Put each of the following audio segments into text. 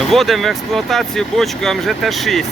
Вводимо в експлуатацію бочку МЖТ-6.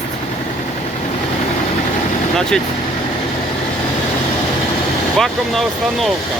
Значить, вакуумна установка.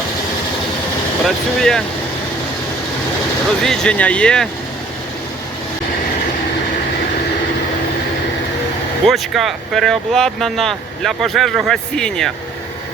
Працює, розрідження є. Бочка переобладнана для пожежогасіння,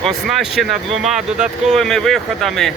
оснащена двома додатковими виходами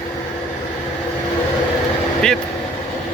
під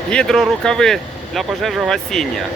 гідрорукави для пожежогасіння.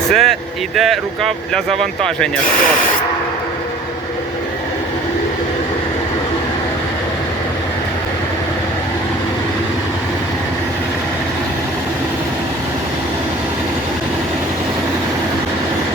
Це йде рукав для завантаження.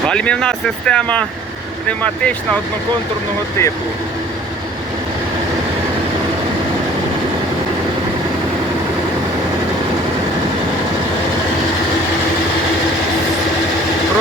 Гальмівна система пневматична одноконтурного типу.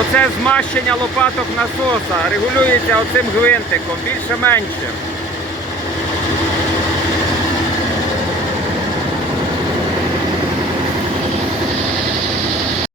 Процес змащення лопаток насоса регулюється оцим гвинтиком, більше-менше.